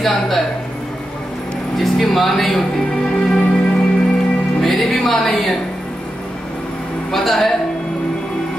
نہیں جانتا ہے، جس کی ماں نہیں ہوتی۔ میری بھی ماں نہیں ہے۔ پتا ہے؟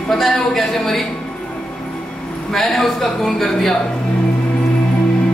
پتا ہے وہ کیسے مری؟ میں نے اس کا خون کر دیا۔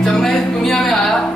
جب میں اس دنیا میں آیا،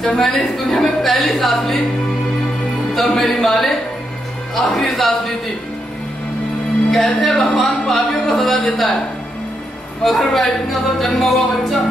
جب میں نے اس دنیا میں پہلی سانس لی، تب میری ماں نے آخری سانس لی تھی۔ کہتے ہیں، بھگوان پاپیوں کو سزا دیتا ہے، مگر میں اتنا تو جنما ہوا بچہ۔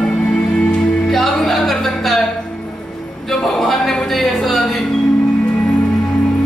جو بھگوان نے مجھے یہ سزا دی،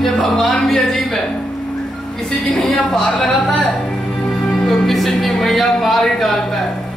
یہ بھگوان بھی عجیب ہے۔ کسی کی نیا پار لگاتا ہے تو کسی کی میاں مار ہی ڈالتا ہے۔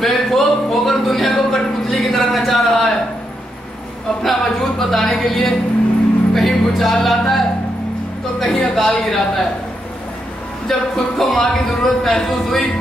بے خوف ہو کر دنیا کو کٹ پتلی کی طرح نچا رہا ہے۔ اپنا وجود بتانے کے لیے کہیں بچال لاتا ہے تو کہیں اکال گراتا ہے۔ جب خود کو ماں کی ضرورت محسوس ہوئی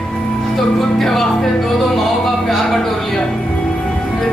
تو خود کے واسطے دو دو ماؤں کا پیار بٹور لیا۔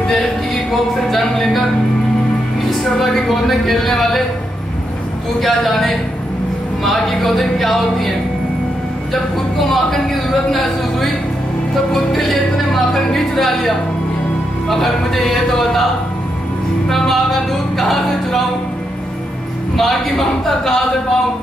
دیوکی کی کوپ سے جنم لے کر اس ایشورا کی گود میں کھیلنے والے، تو کیا جانے؟ ماں کی گودیں کیا ہوتی ہیں؟ جب خود کو ماکھن کی ضرورت محسوس ہوئی، تو خود کے لیے تنے ماکھن بھی چرا لیا۔ مگر مجھے یہ تو بتا، میں ماں کا دودھ کہاں سے چراؤں؟ ماں کی ممتا کہاں سے پاؤں؟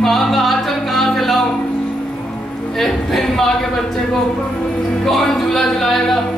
ماں کا آچل کہاں سے لاؤں؟ ایک دن ماں کے بچے کو کون جھولا جلائے گا؟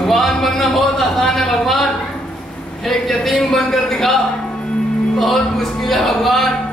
بھگوان بننا بہت آسان ہے بھگوان۔ ایک یتیم بن کر دکھا۔ بہت مشکل ہے بھگوان۔